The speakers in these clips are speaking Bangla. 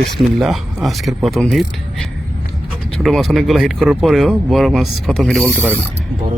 বিসমিল্লাহ আজকের প্রথম হিট ছোট মাছ অনেকগুলো হিট করার পরেও বড় মাছ প্রথম হিট বলতে পারেন। না বড়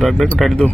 ডাকটা একটু টাইট দো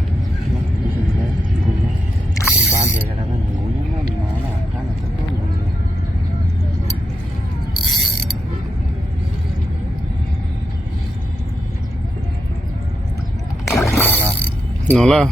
নলা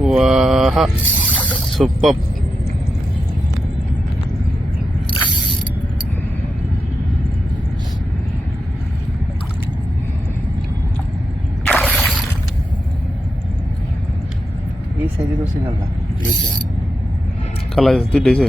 ওয়াহা সুপার এই সাইডে তো সিঙ্গাল না দেখে কালা তুই দিয়েছে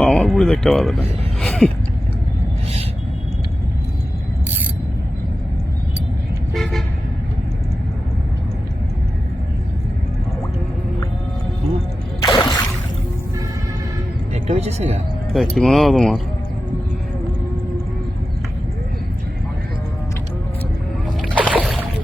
আমার বুড়ি একটা বাধা না একটা হয়েছে সেগা তাই কি মনে হয় তোমার?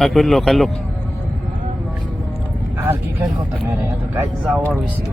আর করল খাইলো? আর কি কাজ কথা মেরে এত কাজ যাওয়ার হয়েছে